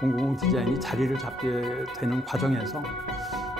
공공 디자인이 자리를 잡게 되는 과정에서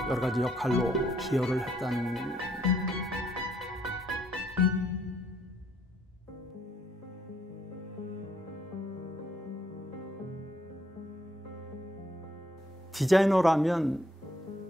여러 가지 역할로 기여를 했다는 디자이너라면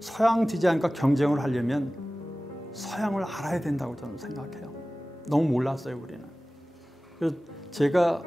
서양 디자인과 경쟁을 하려면 서양을 알아야 된다고 저는 생각해요. 너무 몰랐어요, 우리는. 제가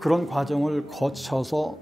그런 과정을 거쳐서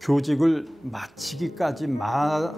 교직을 마치기까지 마,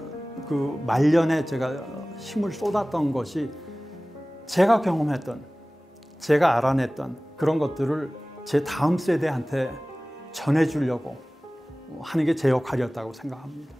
그 말년에 제가 힘을 쏟았던 것이 제가 경험했던, 제가 알아냈던 그런 것들을 제 다음 세대한테 전해주려고 하는 게 제 역할이었다고 생각합니다.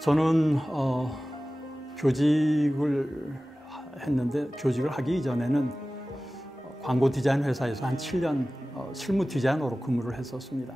저는 어, 교직을 했는데 교직을 하기 이전에는 광고 디자인 회사에서 한 7년 어, 실무 디자이너로 근무를 했었습니다.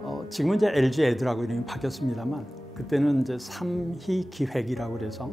어, 지금은 이제 LG 에드라고 이름이 바뀌었습니다만 그때는 이제 삼희 기획이라고 그래서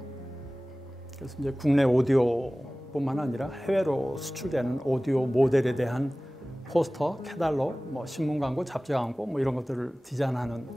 그래서 이제 국내 오디오뿐만 아니라 해외로 수출되는 오디오 모델에 대한 포스터, 캐달로, 뭐 신문 광고, 잡지 광고 뭐 이런 것들을 디자인하는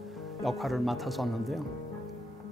역할을 맡았었는데요.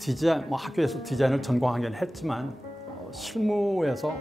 디자인, 뭐 학교에서 디자인을 전공하긴 했지만 어, 실무에서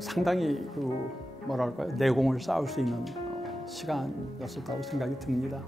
상당히 그 뭐랄까요 내공을 쌓을 수 있는 어, 시간이었었다고 생각이 듭니다.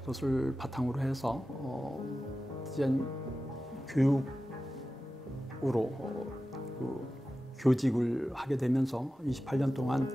그것을 바탕으로 해서 어, 디자인 교육으로 어, 그 교직을 하게 되면서 28년 동안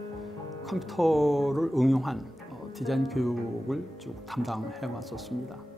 컴퓨터를 응용한 어, 디자인 교육을 쭉 담당해 왔었습니다.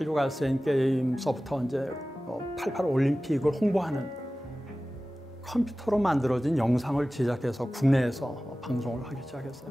86 아시안 게임서부터 이제 88 올림픽을 홍보하는 컴퓨터로 만들어진 영상을 제작해서 국내에서 방송을 하기 시작했어요.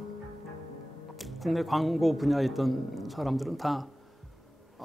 국내 광고 분야에 있던 사람들은 다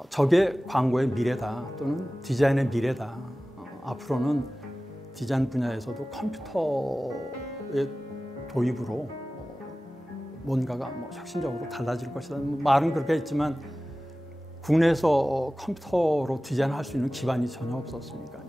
저게 광고의 미래다 또는 디자인의 미래다. 앞으로는 디자인 분야에서도 컴퓨터의 도입으로 뭔가가 뭐 혁신적으로 달라질 것이다. 말은 그렇게 했지만 국내에서 컴퓨터로 디자인할 수 있는 기반이 전혀 없었으니까요.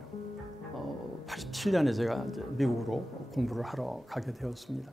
87년에 제가 이제 미국으로 공부를 하러 가게 되었습니다.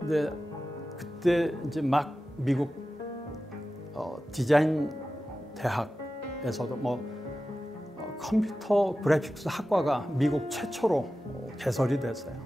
근데 그때 이제 막 미국 어, 디자인 대학에서도 뭐 어, 컴퓨터 그래픽스 학과가 미국 최초로 어, 개설이 됐어요.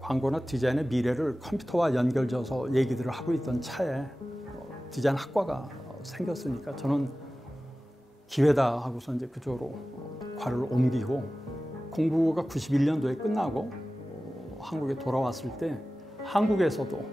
광고나 디자인의 미래를 컴퓨터와 연결져서 얘기들을 하고 있던 차에 어, 디자인 학과가 생겼으니까 저는 기회다 하고서 이제 그쪽으로 과를 옮기고 공부가 91년도에 끝나고 어, 한국에 돌아왔을 때 한국에서도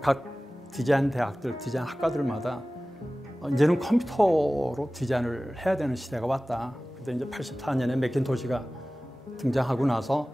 각 디자인 대학들, 디자인 학과들마다 어, 이제는 컴퓨터로 디자인을 해야 되는 시대가 왔다. 그때 이제 84년에 맥킨토시가 등장하고 나서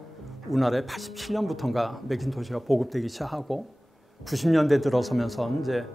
우리나라에 87년부터인가 맥킨토시가 보급되기 시작하고 90년대 들어서면서 이제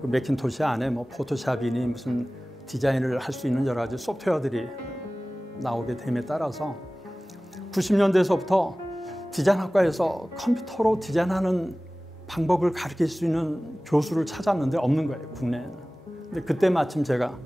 그 맥킨토시 안에 뭐 포토샵이니 무슨 디자인을 할 수 있는 여러 가지 소프트웨어들이 나오게 됨에 따라서 90년대에서부터 디자인학과에서 컴퓨터로 디자인하는 방법을 가르칠 수 있는 교수를 찾았는데 없는 거예요, 국내에는. 근데 그때 마침 제가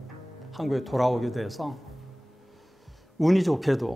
한국에 돌아오게 돼서 운이 좋게도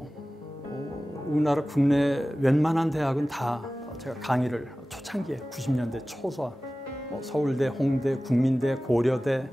어, 우리나라 국내 웬만한 대학은 다 제가 강의를 초창기에 90년대 초서 뭐 서울대, 홍대, 국민대, 고려대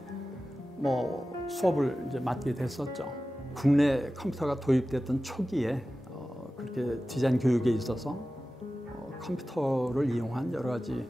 뭐 수업을 이제 맡게 됐었죠. 국내 컴퓨터가 도입됐던 초기에 어, 그렇게 디자인 교육에 있어서 어, 컴퓨터를 이용한 여러 가지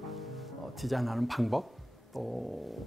어, 디자인하는 방법 또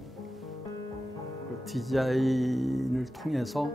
그 디자인을 통해서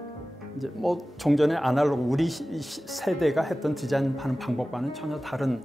이제 뭐 종전에 아날로그 우리 세대가 했던 디자인하는 방법과는 전혀 다른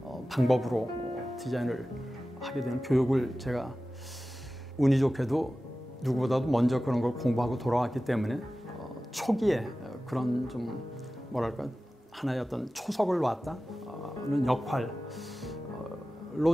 어, 방법으로 어, 디자인을 하게 되는 교육을 제가 운이 좋게도 누구보다도 먼저 그런 걸 공부하고 돌아왔기 때문에 초기에 그런 좀 뭐랄까 하나의 어떤 초석을 놨다는 역할로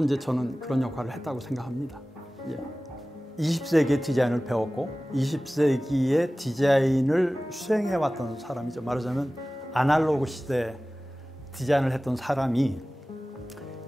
이제 저는 그런 역할을 했다고 생각합니다. 예. 20세기의 디자인을 배웠고 20세기의 디자인을 수행해왔던 사람이죠. 말하자면 아날로그 시대 디자인을 했던 사람이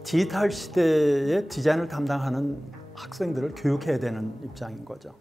디지털 시대의 디자인을 담당하는 학생들을 교육해야 되는 입장인 거죠.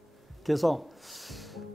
그래서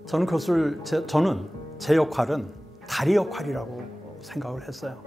저는 그것을 제, 저는 제 역할은 다리 역할이라고 생각을 했어요.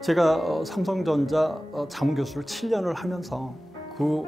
제가 어, 삼성전자 어, 자문 교수를 7년을 하면서 그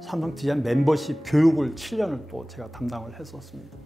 삼성 디자인 멤버십 교육을 7년을 또 제가 담당을 했었습니다.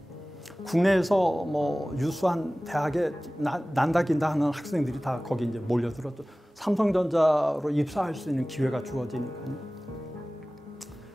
국내에서 뭐 유수한 대학에 난다 긴다 하는 학생들이 다 거기 이제 몰려들었죠. 삼성전자로 입사할 수 있는 기회가 주어지니까요.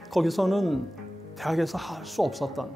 거기서는 대학에서 할 수 없었던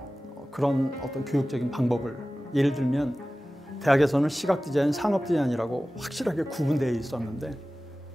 그런 어떤 교육적인 방법을 예를 들면 대학에서는 시각 디자인, 산업 디자인이라고 확실하게 구분되어 있었는데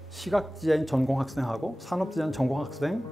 시각 디자인 전공 학생하고 산업 디자인 전공 학생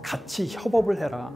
같이 협업을 해라.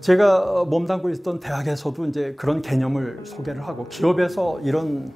제가 몸담고 있던 대학에서도 이제 그런 개념을 소개를 하고 기업에서 이런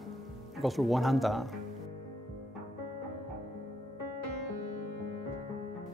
것을 원한다.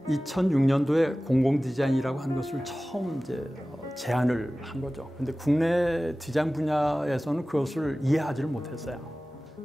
2006년도에 공공 디자인이라고 하는 것을 처음 이제 제안을 한 거죠. 근데 국내 디자인 분야에서는 그것을 이해하지를 못했어요.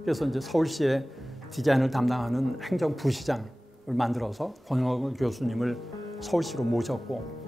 그래서 이제 서울시에 디자인을 담당하는 행정부시장을 만들어서 권영호 교수님을 서울시로 모셨고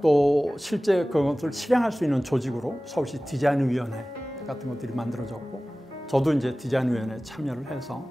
또 실제 그것을 실행할 수 있는 조직으로 서울시 디자인위원회 같은 것들이 만들어졌고 저도 이제 디자인위원회에 참여를 해서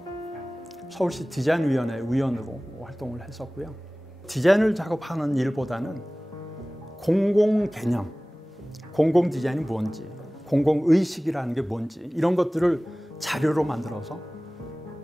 서울시 디자인위원회 위원으로 활동을 했었고요. 디자인을 작업하는 일보다는 공공 개념, 공공 디자인이 뭔지, 공공 의식이라는 게 뭔지 이런 것들을 자료로 만들어서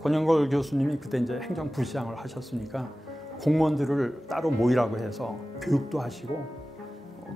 권영걸 교수님이 그때 이제 행정부시장을 하셨으니까 공무원들을 따로 모이라고 해서 교육도 하시고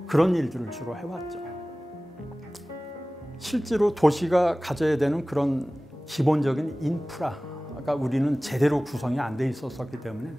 그런 일들을 주로 해왔죠. 실제로 도시가 가져야 되는 그런 기본적인 인프라가 우리는 제대로 구성이 안 돼 있었기 때문에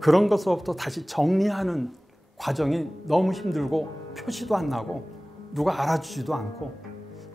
그런 것부터 다시 정리하는 과정이 너무 힘들고 표시도 안 나고 누가 알아주지도 않고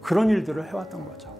그런 일들을 해왔던 거죠.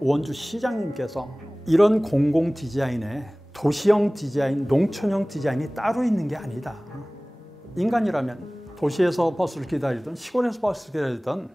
원주 시장님께서 이런 공공 디자인에 도시형 디자인, 농촌형 디자인이 따로 있는 게 아니다. 인간이라면 도시에서 버스를 기다리든 시골에서 버스를 기다리든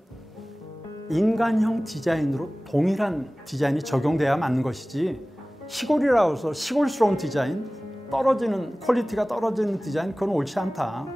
인간형 디자인으로 동일한 디자인이 적용돼야 맞는 것이지 시골이라고 해서 시골스러운 디자인, 떨어지는 퀄리티가 떨어지는 디자인 그건 옳지 않다.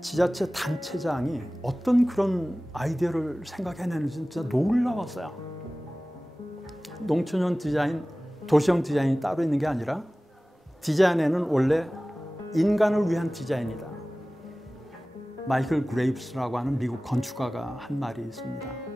지자체 단체장이 어떤 그런 아이디어를 생각해내는지 진짜 놀라웠어요. 농촌형 디자인, 도시형 디자인이 따로 있는 게 아니라 디자인에는 원래 인간을 위한 디자인이다. 마이클 그레이브스라고 하는 미국 건축가가 한 말이 있습니다.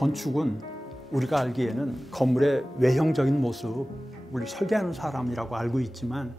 건축은 우리가 알기에는 건물의 외형적인 모습을 설계하는 사람이라고 알고 있지만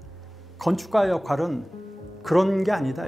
건축가의 역할은 그런 게 아니다.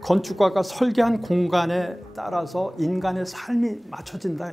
건축가가 설계한 공간에 따라서 인간의 삶이 맞춰진다.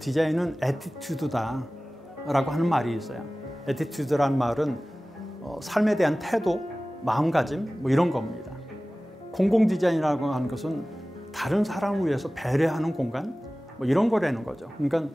디자인은 attitude다 라고 하는 말이 있어요. attitude란 말은 어, 삶에 대한 태도, 마음가짐 뭐 이런 겁니다. 공공 디자인이라고 하는 것은 다른 사람을 위해서 배려하는 공간 뭐 이런 거라는 거죠. 그러니까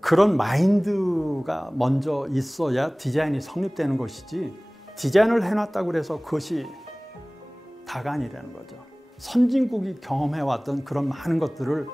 그런 마인드가 먼저 있어야 디자인이 성립되는 것이지 디자인을 해놨다고 해서 그것이 다가 아니라는 거죠. 선진국이 경험해왔던 그런 많은 것들을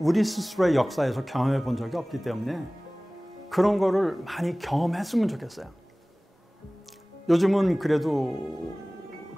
우리 스스로의 역사에서 경험해 본 적이 없기 때문에 그런 거를 많이 경험했으면 좋겠어요. 요즘은 그래도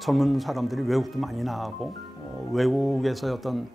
젊은 사람들이 외국도 많이 나가고 어, 외국에서 어떤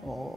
어,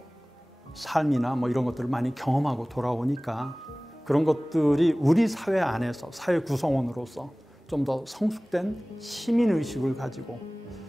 삶이나 뭐 이런 것들을 많이 경험하고 돌아오니까 그런 것들이 우리 사회 안에서 사회 구성원으로서 좀 더 성숙된 시민 의식을 가지고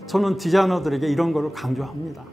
저는 디자이너들에게 이런 거를 강조합니다.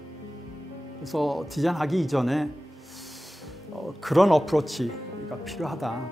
그래서 디자인하기 이전에 어, 그런 어프로치가 필요하다.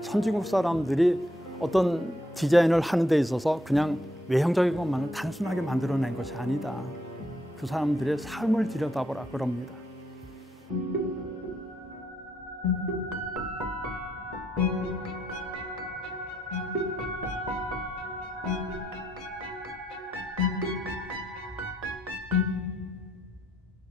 선진국 사람들이 어떤 디자인을 하는 데 있어서 그냥 외형적인 것만은 단순하게 만들어낸 것이 아니다. 그 사람들의 삶을 들여다보라 그럽니다.